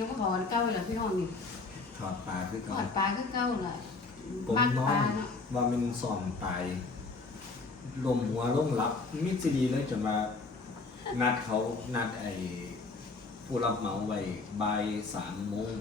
ยังบ่ขอวันเก้าเลยล่ะพี่น้องนี่ถอดปลาคือทเก่า อดปลาก็เก้าล่ะผมมักนอปลานเนาะว่ามันสอนตายลมหัวลมรับมิตรดีเลยจนมา นัดเขานัดไอ้ผู้รับเหมาไว้บ่ายสามโมง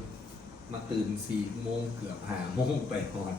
มาตื่นสี่โมงเกือบห้าโมงไปก่อน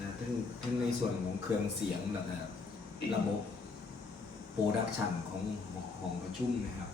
นะทั้งทั้งในส่วนของเครื่องเสียงแล้วก็ระบบโปรดักชันของห้องประชุมนะครับ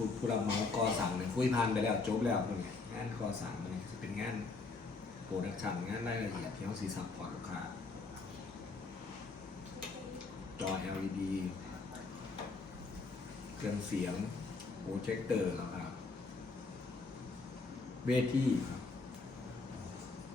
ผู้ผู้รับเหมาก่อสั่งเนี่ยคุยผ่านไปแล้วจบแล้วเนี่ยงานก่อสั่งเนี่ยจะเป็นงานโปรดักชันงานรายละเอียดที่ต้องสีสับพอร์ตลูกค้าจอ LED เครื่องเสียงโปรเจคเตอร์แล้วครับเวทีครับ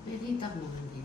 ไม่ที่ตักหมอนดิ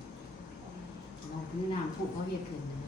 เราพี่น้ำผูกเขาเฮ็ดขึ้นนะเรื่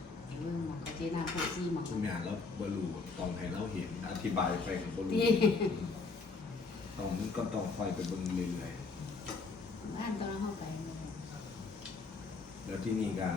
อง มอกเขาเจ๊น้ำผูกซี่หมอกทุกอย่างแล้วบรูต้องให้เราเห็นอธิบายไปกับบรูที่ต้องมันก็ต้องคอยไปเบิ่งเรื่อยบ้านตอนเราเข้าไปๆแล้วที่นี่ก็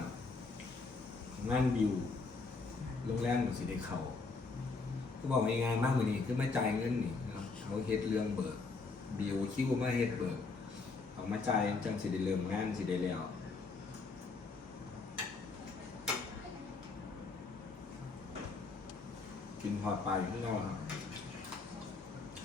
งานบิวโรงแรมกับสิได้เขาก็บอกง่ายๆมากกว่านี้คือไม่จ่ายเงินนี่เนาะเขาเฮ็ดเรื่องเบิกบิวคิวมาเฮ็ดเบิกเอามาจ่ายจังสิได้เริ่มงานสิได้แล้ว กินพอดปลาอยู่ข้างนอกครับ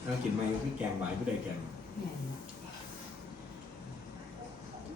แล้วกินไหมพี่แกงไหวผู้ใดแกงเนี่ย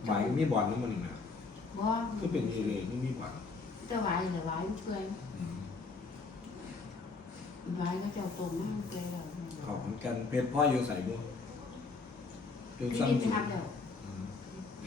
ไหวมีบอลนั่นมันนะบ่ก็เป็นเอเลยไม่มีบอลจะไหวหรือไหวเปื่อยอืมไหวก็จะเอาตรงมาเปื่อยแล้วขอบคุณกันเพชรพ่ออยู่ใส่บัวดูพี่ซ้ำดินจุดทำแล้ว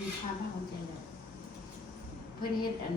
มีความภาคภูมิใจแล้วเพื่อนเฮ็ดอัน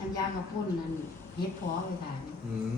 อันยาข้าวปุ้นนั่น เฮ็ดพอไปถามอืม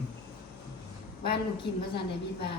บ้านลูกกินภาษาในพี่ว่า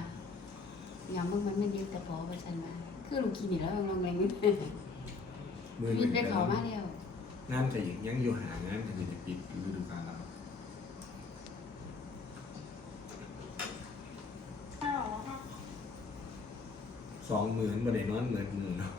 อย่างมึงมันไม่เรียกแต่พอภาษามาคือลูกกินนี่แล้วลองแรงนิดมือหมีนึ่งไปไปเขาแล้วมาแล้วน้ำจะยังอยู่หางานจะจะปิดฤดูกาลแล้วครับฮัลโหลค่ะสองหมื่นบ่ได้นอนเหมือนมือเนาะ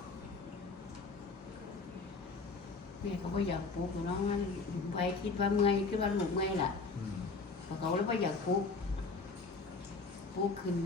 แม่เขาก็อยากปลุกน้องมันไปคิดว่าเมื่อยคิดว่าลูกเมื่อยล่ะอืมเขาเลยว่าอยากปลุกปลุกขึ้น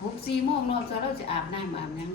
ปลุกสี่โมงเนอนตอนเราจะอาบน้ำอาบน้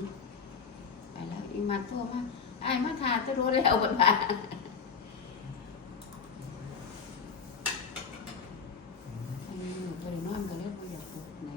ำไปแล้วอีมาตัวมาไอ้ายมาทาจะรู้แล้วบัดว่าอันนี้ลูกบ่ได้นอนก็เลยบ่อยากปลุกไหน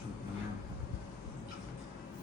ชุดมาก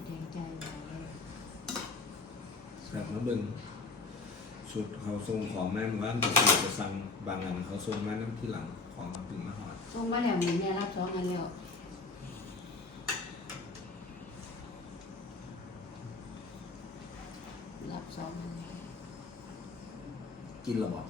แดงใจหลายเลย แบบมา เบิ่งชุดเขาส่งของแม่หมู่บ้านเขาส่งจะสั่งบางอันเขาส่งมาน้ำที่หลังของเขาถึงมาหอดส่งมาแล้วนี่แม่รับสองอันแล้วรับสองอันแล้วกินระบอก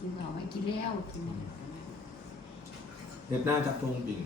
กินข้าวไม่กินแล้วกินแล้วเด็ดหน้าจับทงปิ่ง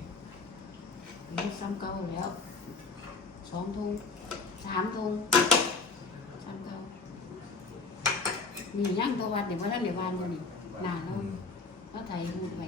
นี่ซ้ำเก่าแล้วสองทงสามทงซ้ำเก่า นี่ย่างตัววันเดี๋ยวว่าท่านเดี๋ยววันตัวนี้นานแล้วเขาไทยพูดไป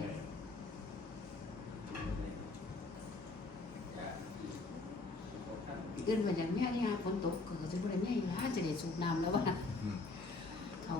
อื่นมาจากแม่นี่ฮะฝนตกก็จะบ่ได้แม่อยู่แล้วจะได้สูบน้ำแล้วว่า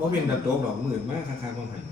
ว่าเป็นแต่โต๊ะดอกหมื่นมากค่าๆบางหัน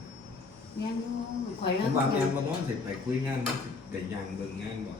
แม่นอยู่ข่อยผแล้วมว่าแม่นมาบ้านเสร็จไปคุยงานมันสิได้ยังเบิ่งงานบ่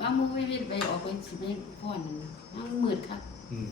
ว่ามูไม่ไปออกไปสิไปพ่อนนั่นน่ะมันมืดครับ อืม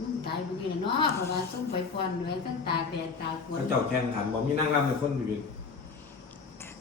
มึงตายเมื่อกี้น่ะเนาะเพราะว่าส่งไปพ่อนไว้ตั้งตากแดดตากฝนเขาเจ้าแข่งขันบ่มีนั่งรำในคนอยู่ดิ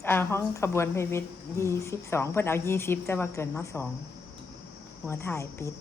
อ่าห้องขบวนเพวิทยี่สิบสองเพิ่นเอายี่สิบแต่ว่าเกินมาสองหัวถ่ายปิด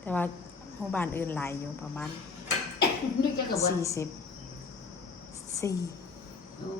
แต่ว่าหมู่บ้านอื่นหลายอยู่ประมาณนี่จะกระบวนสี่สิบสี่โอ้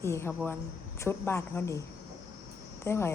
สี่ขบวนชุดบาทพอดีแต่ว่า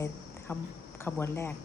ขบขบวนแรก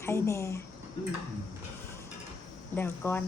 ใครแน่อืม เดี๋ยวก่อน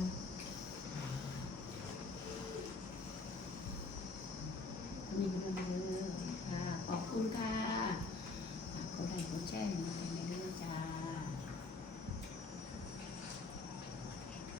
นี่